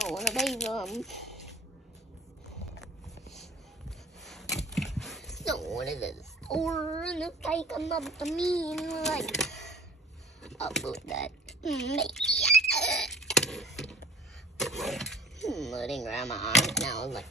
Don't want to buy them. Don't want to store and take them up to me and like, put that. Letting grandma on now, like,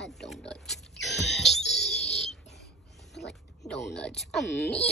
I don't like, like donuts on me.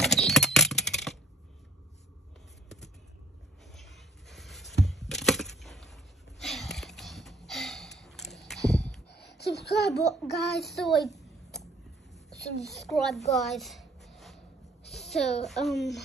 Subscribe guys so like subscribe guys. So um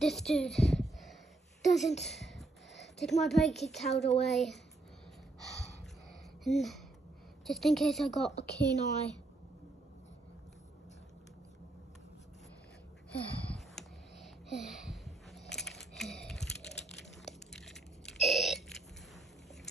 this dude doesn't take my bank account away. And just in case I got a keen eye.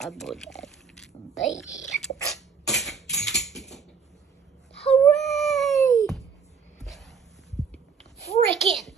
I bought that Hooray!